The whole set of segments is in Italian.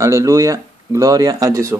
Alleluia, gloria a Gesù.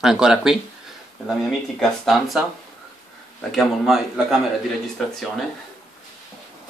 Ancora qui, nella mia mitica stanza, la chiamo ormai la camera di registrazione,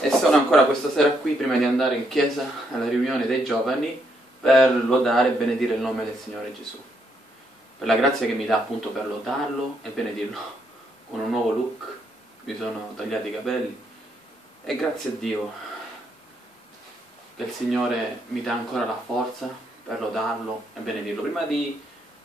e sono ancora questa sera qui prima di andare in chiesa alla riunione dei giovani per lodare e benedire il nome del Signore Gesù. Per la grazia che mi dà appunto per lodarlo e benedirlo con un nuovo look, mi sono tagliati i capelli e grazie a Dio che il Signore mi dà ancora la forza per lodarlo e benedirlo. Prima di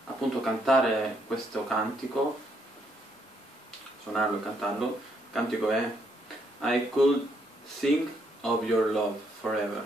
appunto cantare questo cantico, suonarlo e cantarlo, il cantico è I could sing of your love forever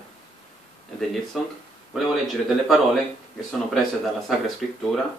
è degli Hillsong. Volevo leggere delle parole che sono prese dalla Sacra Scrittura.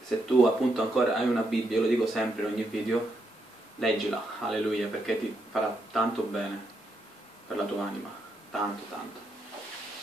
Se tu appunto ancora hai una Bibbia, lo dico sempre in ogni video, leggila, alleluia, perché ti farà tanto bene per la tua anima, tanto tanto.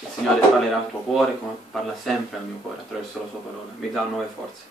Il Signore parlerà al tuo cuore come parla sempre al mio cuore attraverso la sua parola, mi dà nuove forze.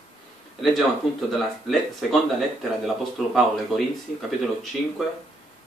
Leggiamo appunto dalla le seconda lettera dell'Apostolo Paolo ai Corinzi, capitolo 5,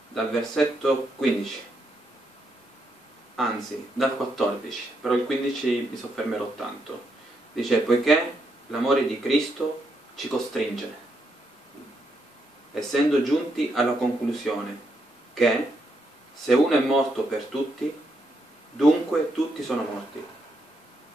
dal versetto 15. Anzi, dal 14, però il 15 mi soffermerò tanto. Dice, poiché l'amore di Cristo ci costringe, essendo giunti alla conclusione che se uno è morto per tutti, Dunque tutti sono morti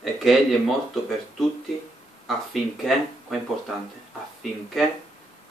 e che Egli è morto per tutti affinché, qua è importante, affinché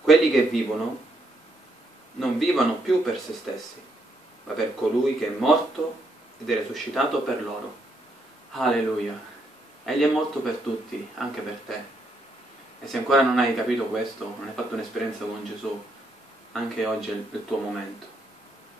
quelli che vivono non vivano più per se stessi, ma per colui che è morto ed è risuscitato per loro. Alleluia! Egli è morto per tutti, anche per te. E se ancora non hai capito questo, non hai fatto un'esperienza con Gesù, anche oggi è il tuo momento.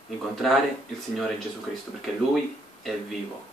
Incontrare il Signore Gesù Cristo, perché Lui è vivo.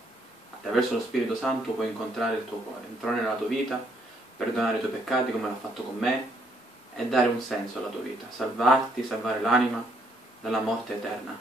Attraverso lo Spirito Santo puoi incontrare il tuo cuore, entrare nella tua vita, perdonare i tuoi peccati come l'ha fatto con me e dare un senso alla tua vita, salvarti, salvare l'anima dalla morte eterna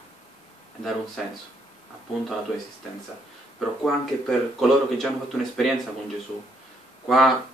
e dare un senso appunto alla tua esistenza. Però qua anche per coloro che già hanno fatto un'esperienza con Gesù, qua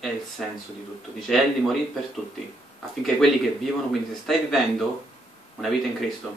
è il senso di tutto. Dice Egli morì per tutti, affinché quelli che vivono, quindi se stai vivendo una vita in Cristo,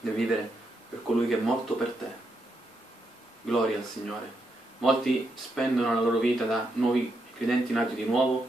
devi vivere per colui che è morto per te Gloria al Signore. Molti spendono la loro vita da nuovi credenti nati di nuovo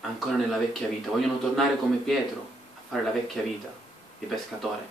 ancora nella vecchia vita, vogliono tornare come Pietro a fare la vecchia vita di pescatore,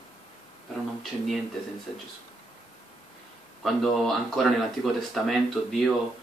però non c'è niente senza Gesù. Quando ancora nell'Antico Testamento Dio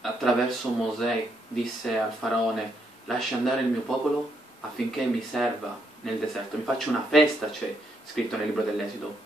attraverso Mosè disse al faraone lascia andare il mio popolo affinché mi serva nel deserto, mi faccia una festa, c'è scritto nel libro dell'Esito,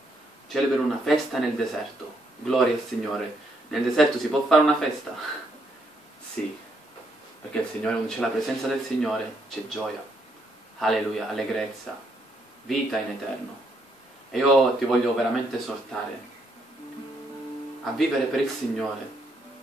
celebro una festa nel deserto, Gloria al Signore. Nel deserto si può fare una festa? Sì, perché il Signore, quando c'è la presenza del Signore, c'è gioia. Alleluia, allegrezza, vita in eterno. E io ti voglio veramente esortare a vivere per il Signore,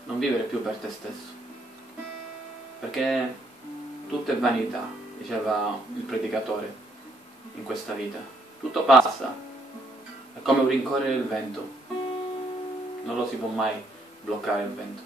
non vivere più per te stesso. Perché tutto è vanità, diceva il predicatore in questa vita. Tutto passa, è come un rincorrere il vento non lo si può mai bloccare il vento.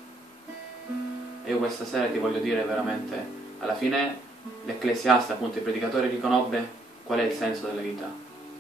E io questa sera ti voglio dire veramente, alla fine l'ecclesiasta, appunto il predicatore riconobbe qual è il senso della vita.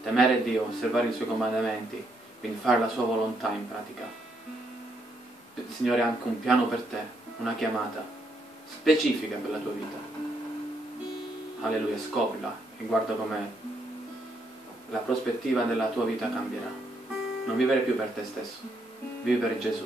Temere Dio, osservare i suoi comandamenti, quindi fare la sua volontà in pratica. Il Signore ha anche un piano per te, una chiamata specifica per la tua vita. Alleluia, scoprila e guarda come la prospettiva della tua vita cambierà. Non vivere più per te stesso Vivi Gesù.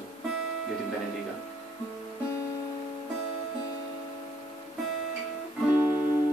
Dio ti benedica.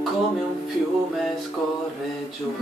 Come un fiume scorre giù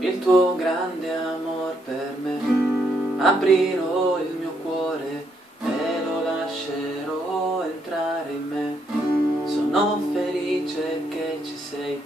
il tuo grande amor per me. Aprirò il mio cuore e lo lascerò entrare in me. Sono felice che ci sei,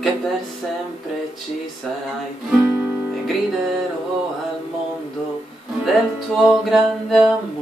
che per sempre ci sarai del tuo grande amore.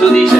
Gesù dice